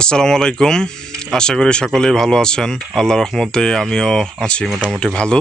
আসসালামু আলাইকুম। আশা করি সকলেই ভালো আছেন। আল্লাহ রহমতে আমিও আছি, মোটামুটি ভালো।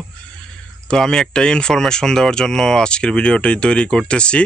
তো আমি একটা ইনফরমেশন দেওয়ার জন্য আজকের ভিডিওটি তৈরি করতেছি।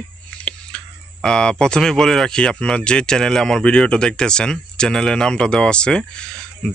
প্রথমে বলে রাখি, আপনার যে চ্যানেলে আমার ভিডিওটা দেখতেছেন চ্যানেলের নামটা দেওয়া আছে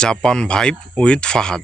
জাপান ভাইব উইথ ফাহাদ।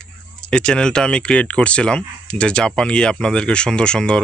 এই চ্যানেলটা আমি ক্রিয়েট করছিলাম যে জাপান গিয়ে আপনাদেরকে সুন্দর সুন্দর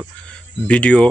ভিডিও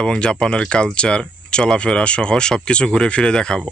এবং জাপানের কালচার চলাফেরা সহ সব কিছু ঘুরে ফিরে দেখাবো।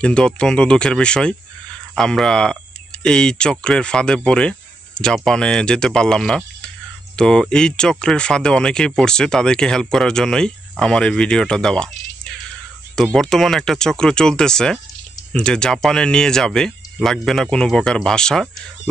কিন্তু অত্যন্ত দুঃখের বিষয়, আমরা এই চক্রের ফাঁদে পড়ে জাপানে যেতে পারলাম না। তো এই চক্রের ফাঁদে অনেকেই পড়ছে, তাদেরকে হেল্প করার জন্যই আমার এই ভিডিওটা দেওয়া। তো বর্তমান একটা চক্র চলতেছে যে জাপানে নিয়ে যাবে, লাগবে না কোনো প্রকার ভাষা,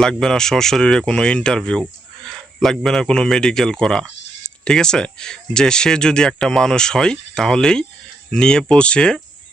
লাগবে না সশরীরে কোনো ইন্টারভিউ লাগবে না কোনো মেডিকেল করা, ঠিক আছে? যে সে যদি একটা মানুষ হয়, তাহলেই নিয়ে পৌঁছে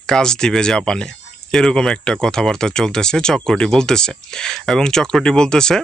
কাজ দিবে জাপানে। এরকম একটা কথাবার্তা চলতেছে, চক্রটি বলতেছে। এবং চক্রটি বলতেছে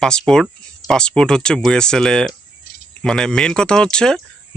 পাসপোর্ট পাসপোর্ট হচ্ছে বুয়েসেলে মানে মেন কথা হচ্ছে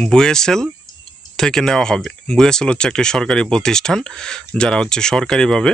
বুয়েসেল থেকে নেওয়া হবে। বুয়েসেল হচ্ছে একটি সরকারি প্রতিষ্ঠান যারা হচ্ছে সরকারিভাবে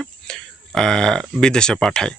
বিদেশে পাঠায়।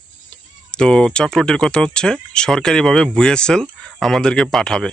তো চক্রটির কথা হচ্ছে, সরকারিভাবে বুয়েসেল আমাদেরকে পাঠাবে।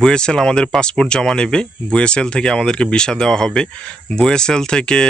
বুয়েসেল আমাদের পাসপোর্ট জমা নেবে। বুয়েসেল থেকে আমাদেরকে ভিসা দেওয়া হবে। বুয়েসেল থেকে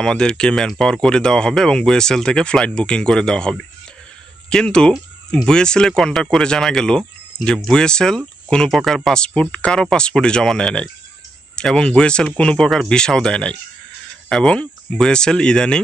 আমাদেরকে ম্যান পাওয়ার করে দেওয়া হবে এবং বুয়েসেল থেকে ফ্লাইট বুকিং করে দেওয়া হবে। কিন্তু বুয়েসেলে কন্ট্যাক্ট করে জানা গেল যে বুয়েসেল কোনো প্রকার পাসপোর্ট কারও পাসপোর্টে জমা নেয় নাই এবং বুয়েসেল কোনো প্রকার ভিসাও দেয় নাই এবং বুয়েসেল ইদানিং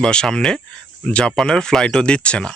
বা সামনে জাপানের ফ্লাইটও দিচ্ছে না।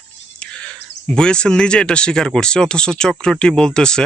বুয়েসেল নিজে এটা স্বীকার করছে, অথচ চক্রটি বলতেছে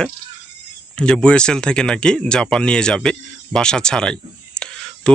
যে বুয়েসেল থেকে নাকি জাপান নিয়ে যাবে বাসা ছাড়াই। তো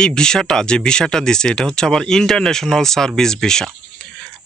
এই ভিসাটা, যে ভিসাটা দিছে, এটা হচ্ছে আবার ইন্টারন্যাশনাল সার্ভিস ভিসা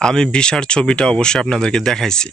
আমি ভিসার ছবিটা অবশ্যই আপনাদেরকে দেখাইছি।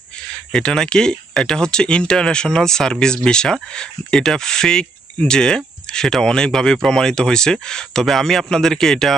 এটা নাকি, এটা হচ্ছে ইন্টারন্যাশনাল সার্ভিস ভিসা এটা ফেক যে, সেটা অনেকভাবে প্রমাণিত হয়েছে। তবে আমি আপনাদেরকে এটা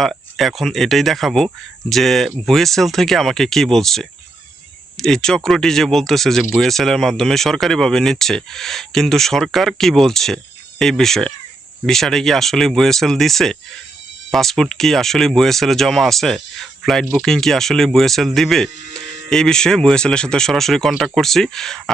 এখন এটাই দেখাবো যে বুয়েসেল থেকে আমাকে কি বলছে। এই চক্রটি যে বলতেছে যে বুয়েসেলের মাধ্যমে সরকারিভাবে নিচ্ছে, কিন্তু সরকার কি বলছে এই বিষয়ে? বিষয়টা কি আসলে বুয়েসেল দিছে? পাসপোর্ট কি আসলে বুয়েসেলে জমা আছে? ফ্লাইট বুকিং কি আসলে বুয়েসেল দিবে? এই বিষয়ে বুয়েসেলের সাথে সরাসরি কন্ট্যাক্ট করছি।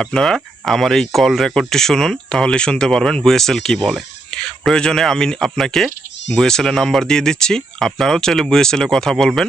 আপনারা আমার এই কল রেকর্ডটি শুনুন, তাহলে শুনতে পারবেন বুয়েসেল কি বলে। প্রয়োজনে আমি আপনাকে বুয়েসেলের নাম্বার দিয়ে দিচ্ছি। আপনারাও চাইলে বুয়েসেলে কথা বলবেন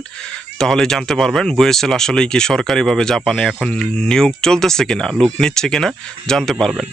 তাহলে জানতে পারবেন বুয়েসেল আসলেই কি সরকারিভাবে জাপানে এখন নিয়োগ চলতেছে কিনা লোক নিচ্ছে কিনা জানতে পারবেন।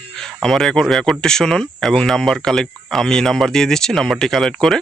আমার রেকর্ড রেকর্ডটি শুনুন এবং নাম্বার কালেক্ট আমি নাম্বার দিয়ে দিচ্ছি নাম্বারটি কালেক্ট করে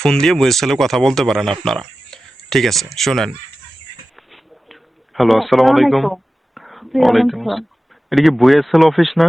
ফোন দিয়ে বুয়েসেলে কথা বলতে পারেন আপনারা। ঠিক আছে শুনেন। হ্যালো আসসালামু আলাইকুম। ওয়ালাইকুম আসসালাম। এটা কি বুয়েসেল অফিস না?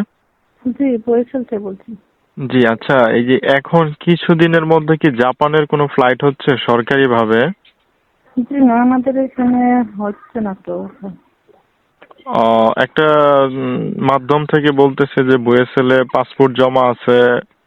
জি বরিশাল থেকে বলছি। জি আচ্ছা এই যে এখন কিছুদিনের মধ্যে কি জাপানের কোনো ফ্লাইট হচ্ছে সরকারিভাবে? জি না আমাদের এখানে হচ্ছে না তো। একটা মাধ্যম থেকে বলতেছে যে বুয়েসেলে পাসপোর্ট জমা আছে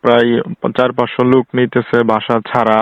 প্রায় চার পাঁচশো লোক নিতেছে বাসা ছাড়া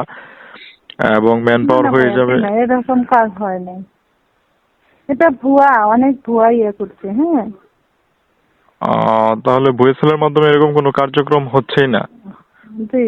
এবং ম্যান পাওয়ার হয়ে যাবে। এরকম কাজ হয় নাই। এটা ভুয়া অনেক ভুয়া ইয়ে করছে হ্যাঁ। তাহলে বুয়েসেলের মাধ্যমে এরকম কোনো কার্যক্রম হচ্ছেই না? জি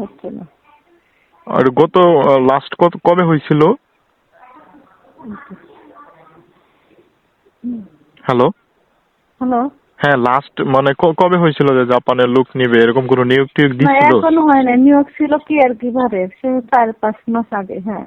হচ্ছে না। আর গত লাস্ট কত কবে হয়েছিল? হ্যালো হ্যালো হ্যাঁ লাস্ট মানে কবে হয়েছিল যে জাপানের লোক নিবে? এরকম কোনো নিয়োগ টিয়োগ দিছিল? এখনও হয় না নিয়োগ ছিল কি আর কি ভাবে? সে চার পাঁচ মাস আগে হ্যাঁ।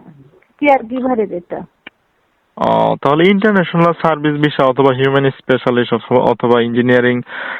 কি আর কি ভাবে এটা তাহলে ইন্টারন্যাশনাল সার্ভিস ভিসা অথবা হিউম্যান স্পেশালিস্ট অথবা ইঞ্জিনিয়ারিং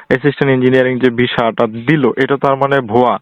অ্যাসিস্ট্যান্ট ইঞ্জিনিয়ারিং যে ভিসাটা দিল এটা তার মানে ভুয়া?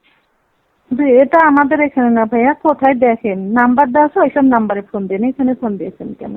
এটা আমাদের এখানে না ভাইয়া কোথায় দেখেন? নাম্বার দেওয়া আছে ওইসব নাম্বারে ফোন দেন। এখানে ফোন দিয়েছেন কেন?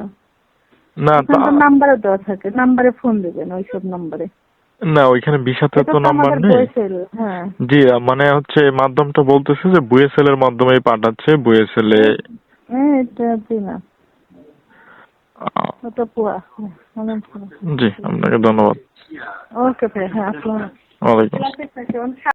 না নাম্বারে দেওয়া থাকে। নাম্বারে ফোন দেবেন ওইসব নাম্বারে না ওইখানে ভিসাতে তো নাম্বার নেই। হ্যাঁ। জি মানে হচ্ছে মাধ্যমটা বলতেছে যে বুয়েসেল এর মাধ্যমেই পাঠাচ্ছে বুয়েসেলে হ্যাঁ এটা না জি আপনাকে ধন্যবাদ। ওকে ভাই হ্যাঁ আসসালাম আসসালাম। আলাইকুম